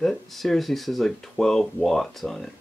That seriously says like 12 watts on it.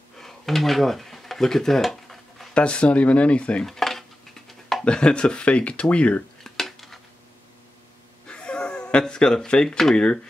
Oh my god, look at that. That's not even anything. That's a fake tweeter. That's got a fake tweeter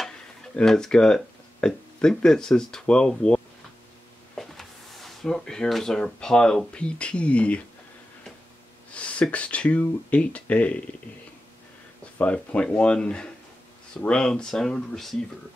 and it's got, I think that says 12 watts. So oh, here's our Pyle PT 628A. It's 5.1 surround sound receiver.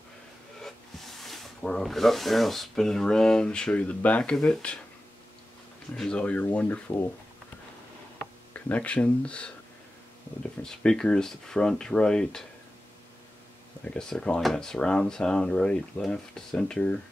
Before I hook it up there, I'll spin it around and show you the back of it. There's all your wonderful connections. All the different speakers, the front, right. I guess they're calling that surround sound, right, left, center.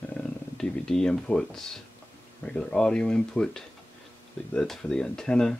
And DVD inputs, regular audio input. I think that's for the antenna.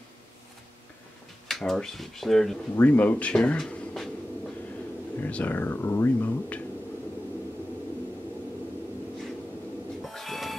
Power switch there. Remote here. There's our remote.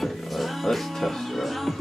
There we go. Let's test her out.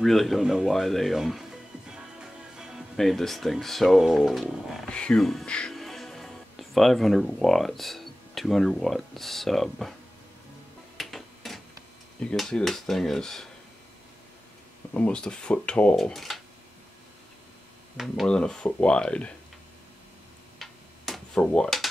Really don't know why they um made this thing so huge. 500 watts, 200 watt sub. You can see this thing is almost a foot tall, more than a foot wide. For what?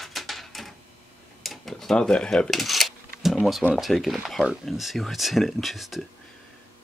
It's not that heavy. I almost want to take it apart and see what's in it just to,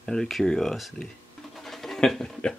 out of curiosity. yeah.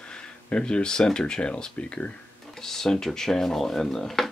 There's your center channel speaker. Center channel and the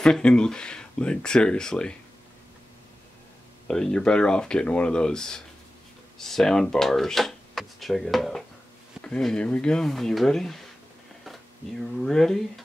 I mean, like seriously. I mean, you're better off getting one of those sound bars. Let's check it out. Okay, here we go. Are you ready? You ready?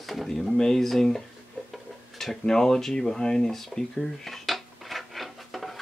See the amazing technology behind these speakers.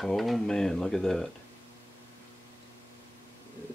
Oh man, look at that.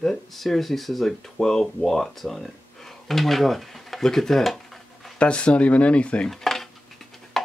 That seriously says like 12 watts on it. Oh my god, look at that. That's not even anything.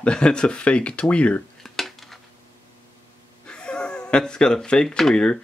That's a fake tweeter. That's got a fake tweeter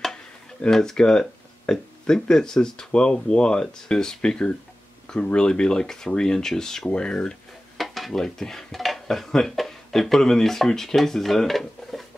and it's got I think that says 12 watts. This speaker could really be like three inches squared. Like they, they put them in these huge cases and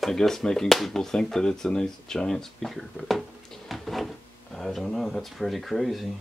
I guess making people think that it's a nice giant speaker, but I don't know, that's pretty crazy.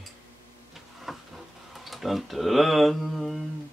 Dun, dun, dun.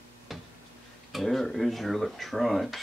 There is your electronics.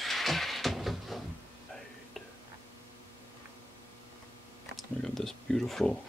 We got this beautiful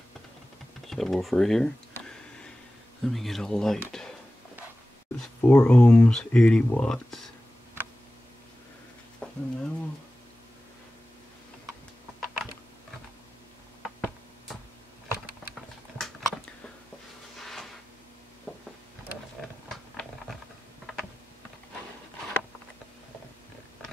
subwoofer here. Let me get a light. It's 4 ohms, 80 watts. And now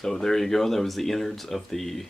So there you go, that was the innards of the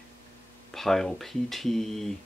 Pyle PT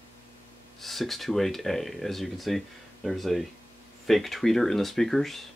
628A. As you can see, there's a fake tweeter in the speakers.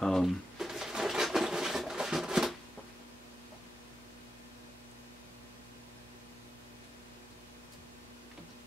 Um,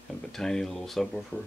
kind of a tiny little subwoofer,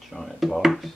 giant box.